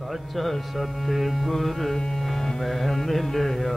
ਸਾਚਾ ਸਤਿਗੁਰ ਮੈਂ ਮਿਲਿਆ।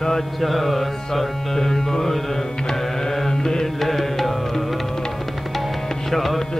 ਸਾਚਾ ਸਤਿਗੁਰ ਮੈਂ ਮਿਲਿਆ। ਸ਼ਬਦ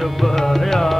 ਜੁਬਾਇਆ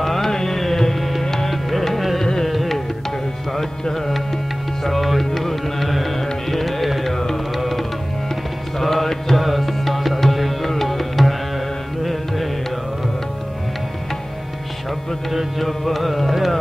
ਸ਼ਬਦ ਜੁਬਾਇਆ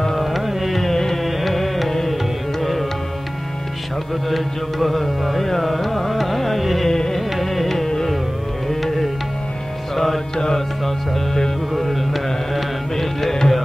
ਸ਼ਬਦ ਜੁਬਾਇਆ ਸਾਚਾ ਸਤਿਗੁਰ ਮੈਂ ਮਿਲਿਆ।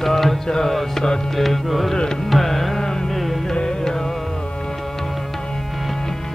ਸਾਚਾ ਸਤਿਗੁਰ ਮੈਂ ਮਿਲਿਆ।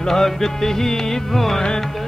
ਲਗਤ ਹੀ ਭੋਏ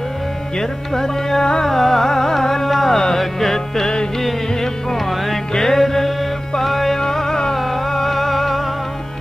ਗਿਰ ਪਰਿਆ ਲਗਤ ਹੀ ਭੋਏ ਗਿਰ ਪਾਇਆ।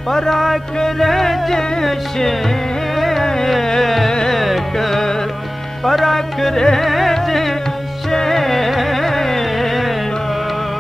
ਪਰਾਕ ਰੇ ਜੇਸ਼ੇਕ ਪਰਾਕ ਰੇ ਜੇਸ਼ੇਕ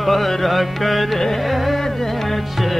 ਪਰਾਕ ਰੇ ਜੇਸ਼ੇਕ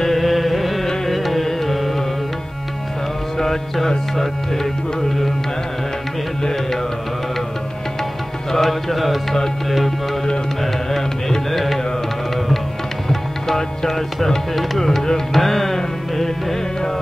ਸਾਚਾ ਸਤਿਗੁਰ ਮੈਂ ਸਾਚਾ ਸਤਿਗੁਰ ਮੈਂ ਮਿਲਿਆ। ਸਾਚਾ ਸਤਿਗੁਰ ਮੈਂ ਮਿਲਿਆ।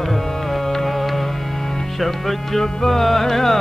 ਸ਼ਬਦ ਜੁਬਾਇਆ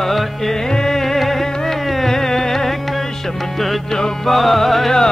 ਏਕ, ਸ਼ਬਦ ਜੁਬਾਇਆ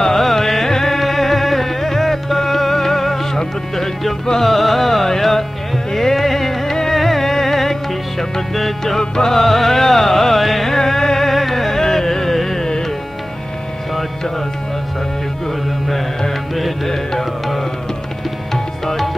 ਏਕ। ਸ਼ਬਦ ਜੁਬਾਇਆ ਏਕ, ਸ਼ਬਦ ਜੁਬਾਇਆ ਏਕ। ਸਾਚਾ ਸਤਿਗੁਰ ਮੈਂ ਮਿਲਿਆ ਸੱਚ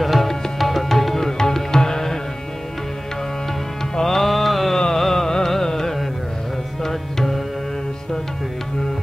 ਸਤਿਗੁਰ ਮੈਂ ਮਿਲਿਆ ਆ ਸੱਚ ਸਤਿਗੁਰ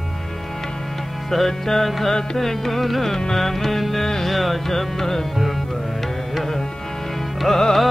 ਸੱਚ ਸਤਿਗੁਰ ਮੈਂ ਮਿਲਿਆ ਸ਼ਬਦ ਪਾਇਆ ਸਾਚਾ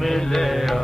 ਮਿਲਿਆ।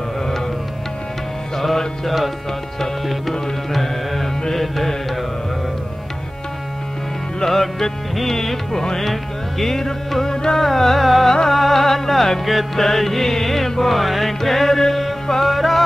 ਸਾਚਾ ਸਤ ਸਤਿਗੁਰ ਮੈਂ ਮਿਲਿਆ। ਲਗਤੀ ਹੀ ਭੋਏ ਲਗਤ ਹੀ ਭੋਏ ਕਿਰਪਰਾ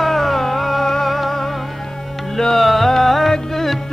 ਲਗਤ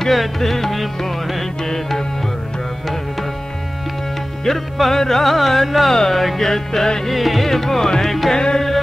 ਲਗਤ ਹੀ गिर परा लागत ही मोए गिर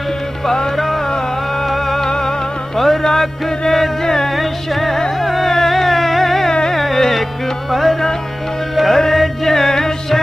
परा और आखिर जैसे एक परा कर जैसे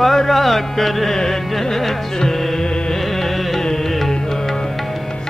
परा कर जैसे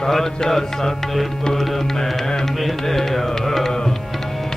सच सतगुर में मिलया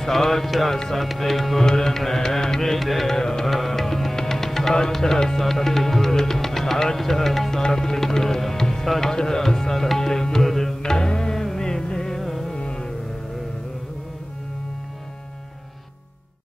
ਸਾਚਾ ਸਤਿਗੁਰ ਮੈਂ ਮਿਲਿਆ। ਸਾਚਾ ਸਤਿਗੁਰ ਸਾਚਾ ਸਤਿਗੁਰ ਸਾਚਾ ਸਤਿਗੁਰ।